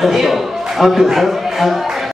Arkadaşlar, arkadaşlar uh,